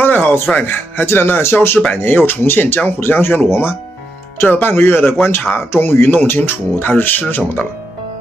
哈喽大家好，我是 Frank。还记得那消失百年又重现江湖的江玄罗吗？这半个月的观察，终于弄清楚它是吃什么的了，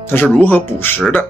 它是如何捕食的。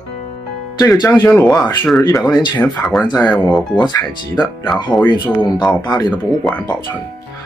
这个江玄罗啊，是一百多年前法国人在我国采集的，然后运送到巴黎的博物馆保存。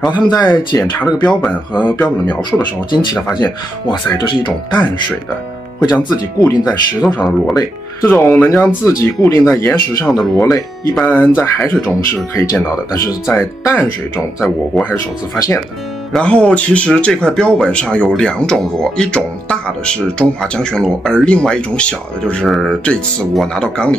然后他们在检查这个标本和标本的描述的时候，惊奇的发现，哇塞，这是一种淡水的，会将自己固定在石头上的螺类。这种能将自己固定在岩石上的螺类，一般在海水中是可以见到的，但是在淡水中，在我国还是首次发现的。然后，其实这块标本上有两种螺，一种大的是中华江玄螺，而另外一种小的就是这次我拿到缸里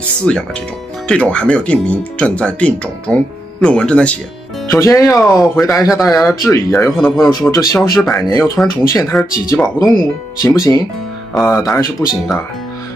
饲养的这种，这种还没有定名，正在定种中，论文正在写。首先要回答一下大家的质疑啊，有很多朋友说这消失百年又突然重现，它是几级保护动物，行不行？啊，答案是不行的。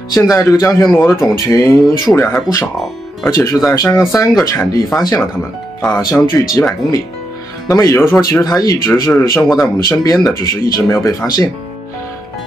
现在这个江玄螺的种群数量还不少，而且是在三个三个产地发现了它们啊，相距几百公里。那么也就是说，其实它一直是生活在我们的身边的，只是一直没有被发现。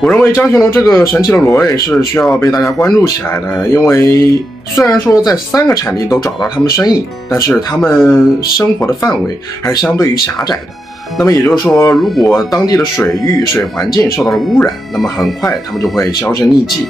我认为江玄螺这个神奇的螺类是需要被大家关注起来的，因为虽然说在三个产地都找到它们的身影，但是它们生活的范围还是相对于狭窄的。那么也就是说，如果当地的水域、水环境受到了污染，那么很快它们就会销声匿迹。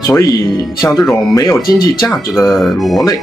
所以，像这种没有经济价值的螺类，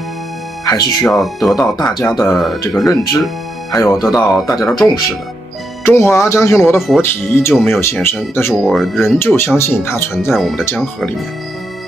还是需要得到大家的这个认知，还有得到大家的重视的。中华江巡螺的活体依旧没有现身，但是我仍旧相信它存在我们的江河里面。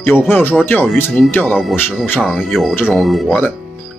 有朋友说钓鱼曾经钓到过石头上有这种螺的，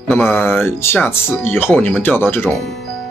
那么下次以后你们钓到这种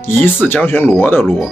疑似江玄螺的螺，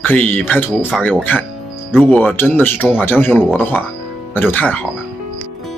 可以拍图发给我看。如果真的是中华江玄螺的话，那就太好了。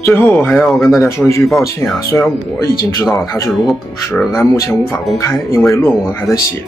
最后还要跟大家说一句抱歉啊，虽然我已经知道了它是如何捕食，但目前无法公开，因为论文还在写。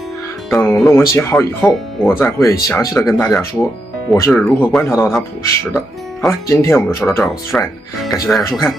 等论文写好以后，我再会详细的跟大家说我是如何观察到它捕食的。好了，今天我们就说到这儿，我是 Frank，感谢大家收看。